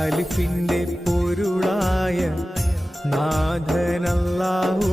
അലിഫിന്റെ പൊരുളായ നാഥനല്ലാഹു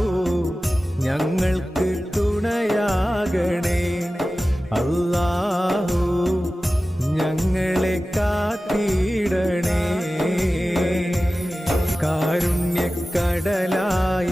ഞങ്ങൾക്ക് തുണയാകണേ. അല്ലാഹു ഞങ്ങളെ കാത്തിടണേ. കാരുണ്യക്കടലായ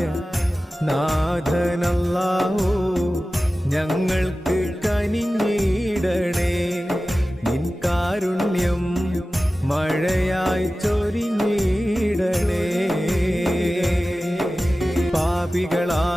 നാഥനല്ലാഹു ഞങ്ങൾക്ക്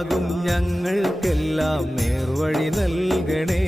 പാപികളാകും ഞങ്ങൾക്കെല്ലാം നേർവഴി നൽകണേ.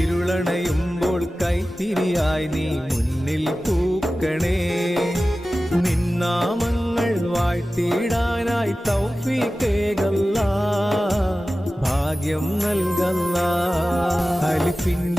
ഇരുളണയുമ്പോൾ കൈത്തിരിയായി നീ മുന്നിൽ പൂക്കണേ. നിന്നാമങ്ങൾ വാഴ്ത്തിയിടാനായി തൗഫീക്കേകല്ല ഭാഗ്യം നൽകല്ല. അലിഫിന്റെ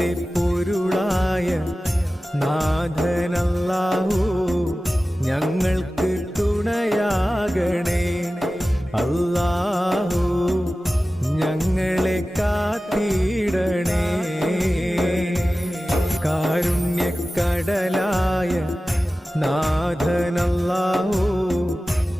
കാത്തിടണേ കാരുണ്യക്കടലായ നാഥനല്ലാഹു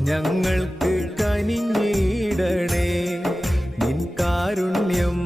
ഞങ്ങൾക്ക് കനിഞ്ഞിടണേ. നിൻ കാരുണ്യം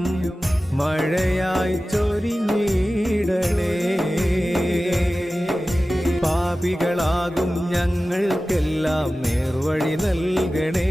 മഴയായി ചൊരിഞ്ഞിടണേ. പാപികളാകും ഞങ്ങൾക്കെല്ലാം നേർവഴി നൽകണേ.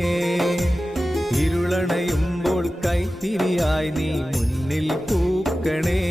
ഇരുളണയുമ്പോൾ കൈത്തിരിയായി നീ മുന്നിൽ പൂക്കണേ.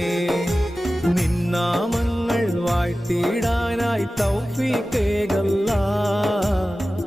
നിന്നാമങ്ങൾ വാഴ്ത്തിയിടാനായി തൗഫീക്കേകല്ല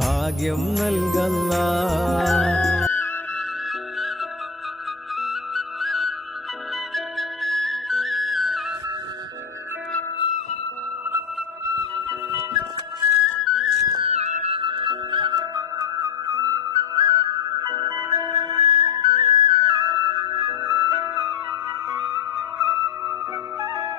ഭാഗ്യം നൽകല്ല.